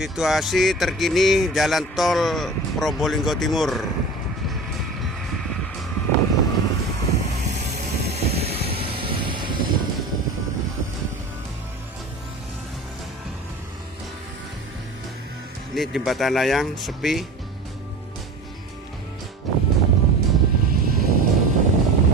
Situasi terkini jalan tol Probolinggo Timur. Ini jembatan layang sepi.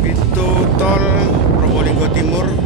Pintu tol Probolinggo Timur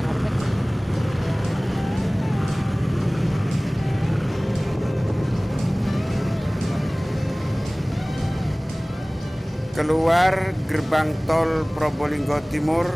keluar gerbang tol Probolinggo Timur.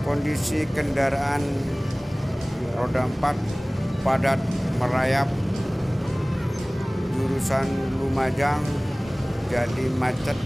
Kondisi kendaraan roda 4 padat merayap. Jurusan Lumajang jadi macet.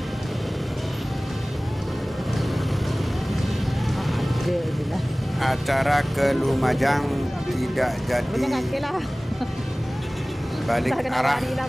Acara ke Lumajang tidak jadi. Balik arah. lari lah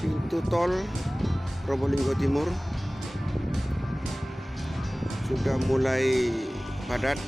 pintu tol Probolinggo Timur sudah mulai padat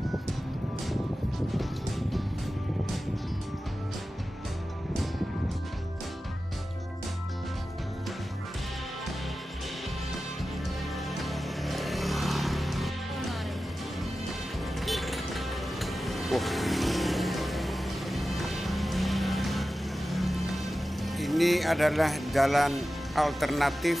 Ini adalah jalan alternatif.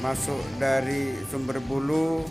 Masuk dari Sumber Bulu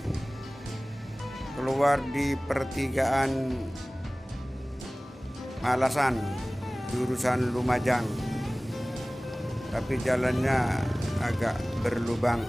keluar di pertigaan Malasan jurusan Lumajang. Tapi jalannya agak berlubang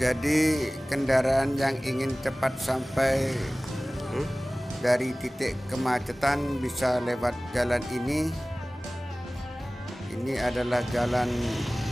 jadi kendaraan yang ingin cepat sampai dari titik kemacetan bisa lewat jalan ini. Ini adalah jalan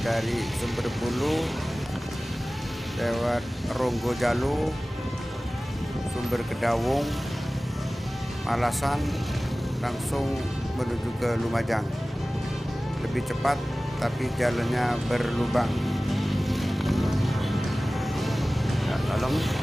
dari Sumber Bulu lewat Ronggo Jalu Sumber Kedawung Malasan langsung menuju ke Lumajang. Lebih cepat tapi jalannya berlubang alam.